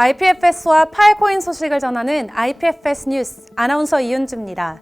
IPFS와 파일코인 소식을 전하는 IPFS 뉴스 아나운서 이윤주입니다.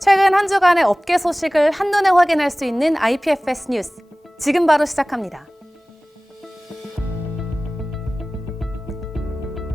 최근 한 주간의 업계 소식을 한눈에 확인할 수 있는 IPFS 뉴스 지금 바로 시작합니다.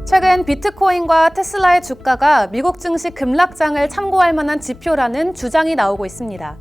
최근 비트코인과 테슬라의 주가가 미국 증시 급락장을 참고할 만한 지표라는 주장이 나오고 있습니다.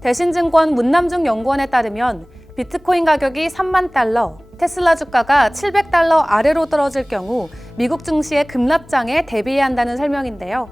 대신증권 문남중 연구원에 따르면 비트코인 가격이 3만 달러, 테슬라 주가가 700달러 아래로 떨어질 경우 미국 증시의 급락장에 대비해야 한다는 설명인데요.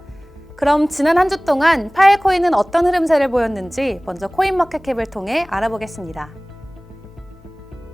그럼 지난 한 주 동안 파일코인은 어떤 흐름세를 보였는지 먼저 코인마켓캡을 통해 알아보겠습니다.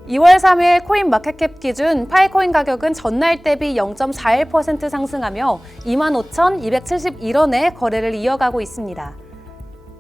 2월 3일 코인마켓캡 기준 파일코인 가격은 전날 대비 0.41% 상승하며 25,271원에 거래를 이어가고 있습니다.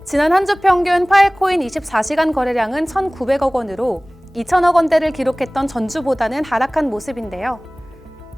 지난 한 주 평균 파일코인 24시간 거래량은 1,900억 원으로 2천억 원대를 기록했던 전주보다는 하락한 모습인데요.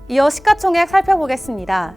이어 시가총액 살펴보겠습니다.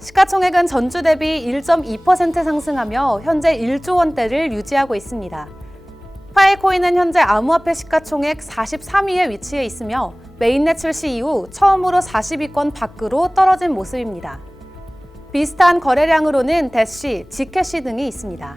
시가총액은 전주 대비 1.2% 상승하며 현재 1조 원대를 유지하고 있습니다. 파일코인은 현재 암호화폐 시가총액 43위에 위치해 있으며 메인넷 출시 이후 처음으로 40위권 밖으로 떨어진 모습입니다. 비슷한 거래량으로는 대시, 지캐시 등이 있습니다.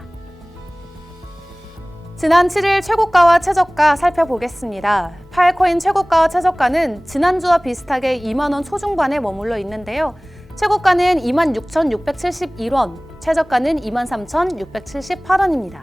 지난 7일 최고가와 최저가 살펴보겠습니다. 파일코인 최고가와 최저가는 지난주와 비슷하게 2만 원 초중반에 머물러 있는데요. 최고가는 26,671원, 최저가는 23,678원입니다.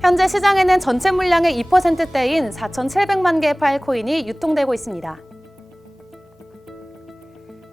현재 시장에는 전체 물량의 2%대인 4,700만 개의 파일코인이 유통되고 있습니다.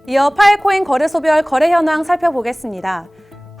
이어 파일코인 거래소별 거래 현황 살펴보겠습니다.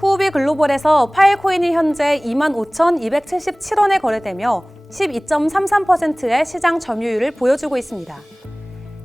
후오비 글로벌에서 파일코인이 현재 25,277원에 거래되며 12.33%의 시장 점유율을 보여주고 있습니다.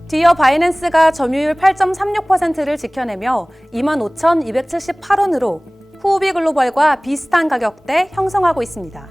뒤이어 바이낸스가 점유율 8.36%를 지켜내며 25,278원으로 후오비 글로벌과 비슷한 가격대 형성하고 있습니다.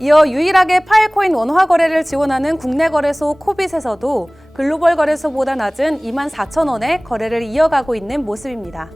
이어 유일하게 파일코인 원화 거래를 지원하는 국내 거래소 코빗에서도 글로벌 거래소보다 낮은 24,000원에 거래를 이어가고 있는 모습입니다.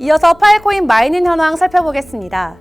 이어서 파일코인 마이닝 현황 살펴보겠습니다.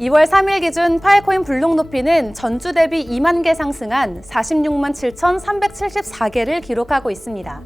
2월 3일 기준 파일코인 블록 높이는 전주 대비 2만 개 상승한 46만 7,374개를 기록하고 있습니다.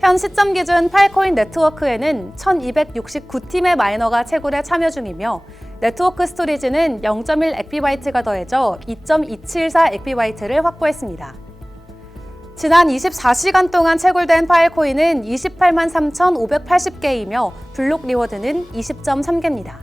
현 시점 기준 파일코인 네트워크에는 1,269팀의 마이너가 채굴에 참여 중이며 네트워크 스토리지는 0.1 엑비바이트가 더해져 2.274 엑비바이트를 확보했습니다. 지난 24시간 동안 채굴된 파일코인은 28만 3,580개이며 블록 리워드는 20.3개입니다.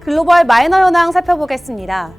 글로벌 마이너 현황 살펴보겠습니다.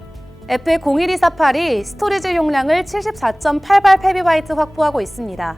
애플 012488이 스토리지 용량을 74.88 페비바이트 확보하고 있습니다.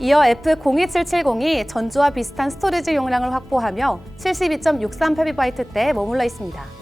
이어 애플 02770이 전주와 비슷한 스토리지 용량을 확보하며 72.63 페비바이트대에 머물러 있습니다.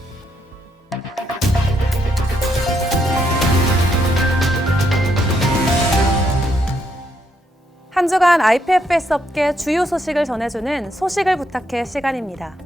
한 주간 IPFS 업계 주요 소식을 전해주는 소식을 부탁해 시간입니다.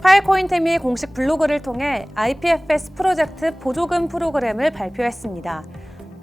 파일코인템이 공식 블로그를 통해 IPFS 프로젝트 보조금 프로그램을 발표했습니다.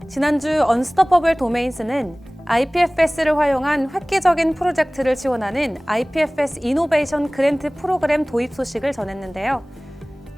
지난주 언스터퍼블 도메인스는 IPFS를 활용한 획기적인 프로젝트를 지원하는 IPFS 이노베이션 그랜트 프로그램 도입 소식을 전했는데요.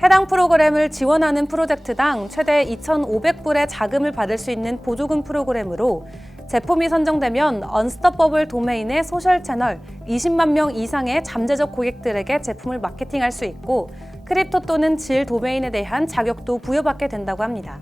해당 프로그램을 지원하는 프로젝트당 최대 2,500불의 자금을 받을 수 있는 보조금 프로그램으로 제품이 선정되면 언스터버블 도메인의 소셜 채널 20만 명 이상의 잠재적 고객들에게 제품을 마케팅할 수 있고 크립토 또는 질 도메인에 대한 자격도 부여받게 된다고 합니다.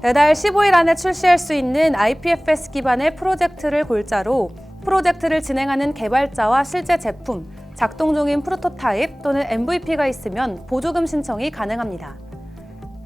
배달 15일 안에 출시할 수 있는 IPFS 기반의 프로젝트를 골자로 프로젝트를 진행하는 개발자와 실제 제품, 작동 중인 프로토타입 또는 MVP가 있으면 보조금 신청이 가능합니다.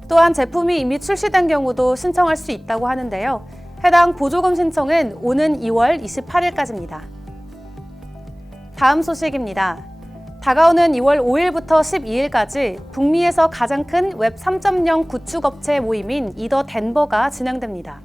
또한 제품이 이미 출시된 경우도 신청할 수 있다고 하는데요. 해당 보조금 신청은 오는 2월 28일까지입니다. 다음 소식입니다. 다가오는 2월 5일부터 12일까지 북미에서 가장 큰 웹 3.0 구축업체 모임인 이더 덴버가 진행됩니다.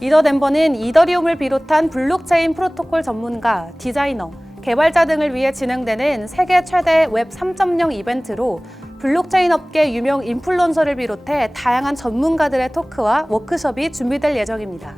이더 덴버는 이더리움을 비롯한 블록체인 프로토콜 전문가, 디자이너, 개발자 등을 위해 진행되는 세계 최대 웹 3.0 이벤트로 블록체인 업계 유명 인플루언서를 비롯해 다양한 전문가들의 토크와 워크숍이 준비될 예정입니다.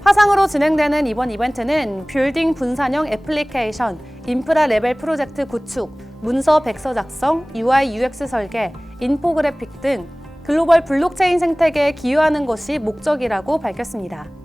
화상으로 진행되는 이번 이벤트는 빌딩 분산형 애플리케이션, 인프라 레벨 프로젝트 구축, 문서 백서 작성, UI UX 설계, 인포그래픽 등 글로벌 블록체인 생태계에 기여하는 것이 목적이라고 밝혔습니다.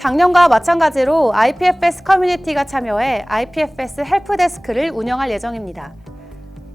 작년과 마찬가지로 IPFS 커뮤니티가 참여해 IPFS 헬프데스크를 운영할 예정입니다.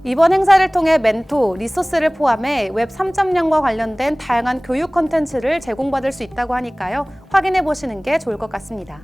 이번 행사를 통해 멘토, 리소스를 포함해 웹 3.0과 관련된 다양한 교육 콘텐츠를 제공받을 수 있다고 하니까요. 확인해 보시는 게 좋을 것 같습니다.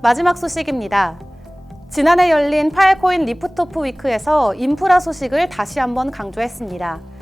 마지막 소식입니다. 지난해 열린 파일코인 리프토프 위크에서 인프라 소식을 다시 한번 강조했습니다.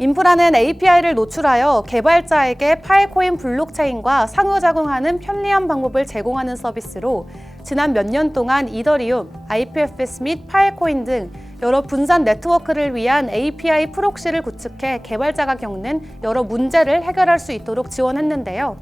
인프라는 API를 노출하여 개발자에게 파일코인 블록체인과 상호작용하는 편리한 방법을 제공하는 서비스로 지난 몇 년 동안 이더리움, IPFS 및 파일코인 등 여러 분산 네트워크를 위한 API 프록시를 구축해 개발자가 겪는 여러 문제를 해결할 수 있도록 지원했는데요.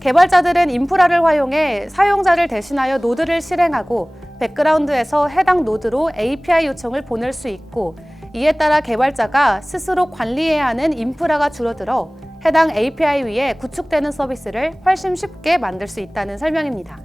개발자들은 인프라를 활용해 사용자를 대신하여 노드를 실행하고 백그라운드에서 해당 노드로 API 요청을 보낼 수 있고 이에 따라 개발자가 스스로 관리해야 하는 인프라가 줄어들어 해당 API 위에 구축되는 서비스를 훨씬 쉽게 만들 수 있다는 설명입니다.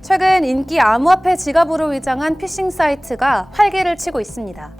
최근 인기 암호화폐 지갑으로 위장한 피싱 사이트가 활기를 치고 있습니다.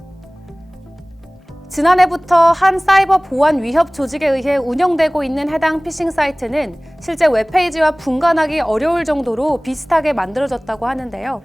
지난해부터 한 사이버 보안 위협 조직에 의해 운영되고 있는 해당 피싱 사이트는 실제 웹페이지와 분간하기 어려울 정도로 비슷하게 만들어졌다고 하는데요.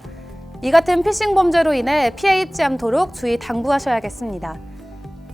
이 같은 피싱 범죄로 인해 피해 입지 않도록 주의 당부하셔야겠습니다.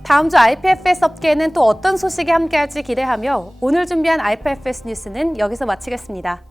다음 주 IPFS 업계에는 또 어떤 소식이 함께할지 기대하며 오늘 준비한 IPFS 뉴스는 여기서 마치겠습니다.